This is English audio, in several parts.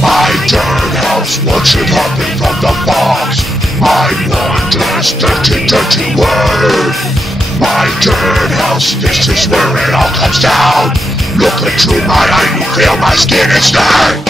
My dirt house watching hopping from the box. My wondrous dirty, dirty word. My dirt house, this is where it all comes down. Look into my eye, you feel my skin is dead.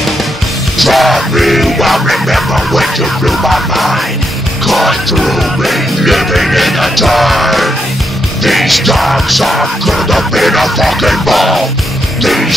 Sorry, me well, remember when you blew my mind. Cut through me, living in the time. These dogs are could have been a fucking.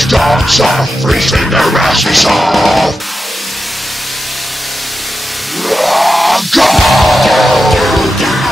Dogs are freezing their asses off. Go!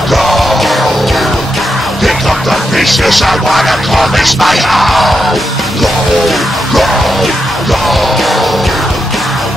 Go! Pick up the pieces, I wanna call this my home. Go! Go! Go!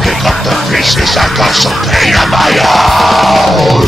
Pick up the pieces, I got some pain of my own.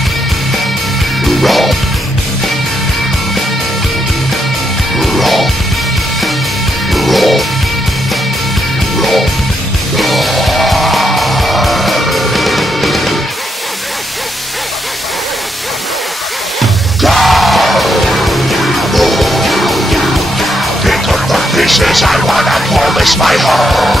Pieces, I wanna this my home.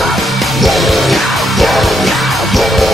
Roll, roll, roll.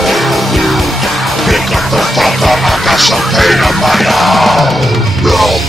Pick up the up, I got some pain of my own. Roll.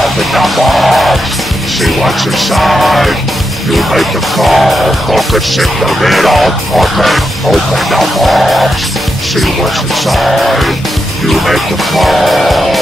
Open the box, see what's inside. You make the call, focus in the middle. Open, open the box, see what's inside. You make the call,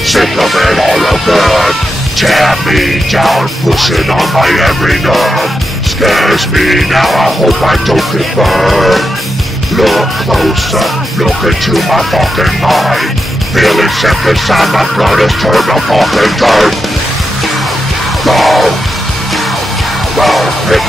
sick of it all it. Tear me down, pushing on my every nerve. Scares me now, I hope I don't get burned. Look closer, look into my fucking mind. Feeling sick inside my blood is turned to fucking dirt.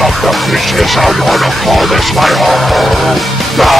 Up the pieces, I wanna call this my home. Go!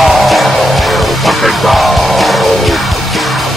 Fucking go!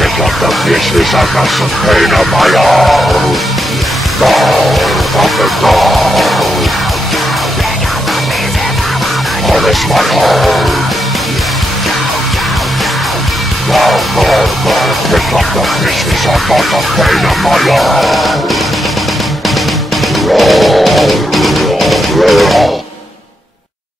Pick up the pieces, I got some pain of my own. Go! Fucking go! Call this my home. Go, go, go, pick up the pieces, I got the pain of my own.